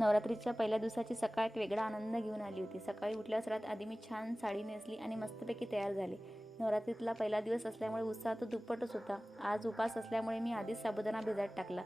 नवरात्रीच्या पहिल्या दिवसाची सकाळ एक वेगळा आनंद घेऊन आली होती. सकाळी उठल्यास रात आधी मी छान साडी नेसली आणि मस्तपैकी तयार झाले. नवरात्रीतला पहिला दिवस असल्यामुळे उत्साह तर दुप्पटच होता. आज उपास असल्यामुळे मी आधीच साबुदाणा भिजत टाकला.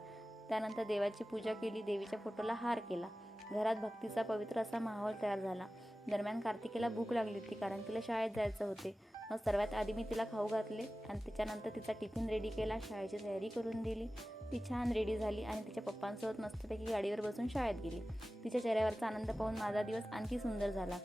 त्यानंतर देवाची पूजा केली देवीच्या फोटोला हार केला. घरात भक्तीचा पवित्र असा माहोल तयार झाला. दरम्यान कार्तिकेला भूक लागली होती कारण तिला शाळेत जायचं होते. मग सर्वात आधी मी तिला खाऊ घातले आणि त्याच्यानंतर तिचा टिफिन रेडी केला शाळेची तयारी करून दिली. ती छान रेडी झाली आणि तिच्या पप्पांसोबत मस्तपैकी गाडीवर बसून शाळेत गेली. तिच्या चेहऱ्यावरचा आनंद पाहून माझा दिवस आणखी सुंदर झाला.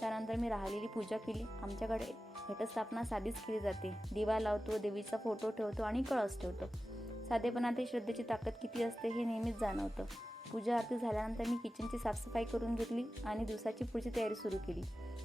त्यानंतर मी राहिलेली पूजा केली. आमच्याकडे घटस्थापना साधीच केली जाते. दिवा लावतो देवीचा फोटो ठेवतो आणि कळस ठेवतो. साधेपणात ते श्रद्धेची ताकद किती असते हे नेहमीच जाणवतं. पूजा आरती झाल्यानंतर मी किचनची साफसफाई करून घेतली आणि दिवसाची पुढची तयारी सुरू केली.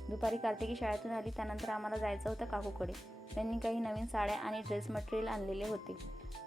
दुपारी कार्तिकी शाळेतून आली त्यानंतर आम्हाला जायचं होतं काकूकडे. त्यांनी काही नवीन साड्या आणि ड्रेस मटेरियल आणलेले होते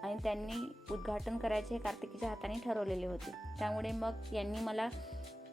आणि त्यांनी उद्घाटन करायचे हे कार्तिकीच्या हाताने ठरवलेले होते. त्यामुळे मग यांनी मला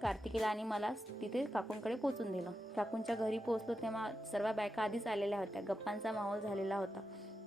कार्तिकीला आणि मला तिथे काकूंकडे पोचून दिलं. काकूंच्या घरी पोचलो तेव्हा सर्व बायका आधीच आलेल्या होत्या. गप्पांचा माहोल झालेला होता.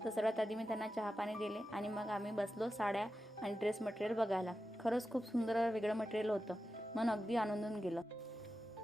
तर सर्वात आधी मी त्यांना चहा पाणी दिले आणि मग आम्ही बसलो साड्या आणि ड्रेस मटेरियल बघायला. खरंच खूप सुंदर वेगळं मटेरियल होतं. मन अगदी आनंदून गेलं.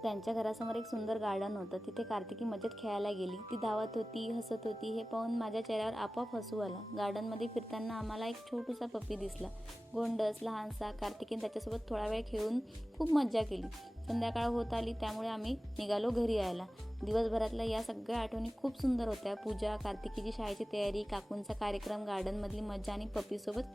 त्यांच्या घरासमोर एक सुंदर गार्डन होतं. तिथे कार्तिकी मजेत खेळायला गेली. ती धावत होती हसत होती. हे पाहून माझ्या चेहऱ्यावर आपोआप हसू आलं. गार्डनमध्ये फिरताना आम्हाला एक छोटूसा पप्पी दिसला. गोंडस लहानसा कार्तिकीने त्याच्यासोबत थोडा वेळ खेळून खूप मज्जा केली. संध्याकाळ होत आली त्यामुळे आम्ही निघालो घरी यायला. दिवसभरातल्या या सगळ्या आठवणी खूप सुंदर होत्या. पूजा कार्तिकीची शाळेची तयारी काकूंचा कार्यक्रम गार्डनमधली मजा आणि पप्पीसोबत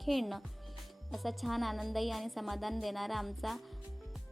खेळणं. असा छान आनंददायी आणि समाधान देणारा आमचा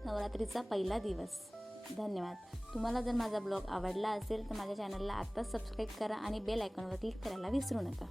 नवरात्रीचा पहिला दिवस. धन्यवाद. तुम्हाला जर माझा ब्लॉग आवडला असेल तर माझ्या चॅनलला आत्ताच सबस्क्राईब करा आणि बेल आयकॉनवर क्लिक करायला विसरू नका.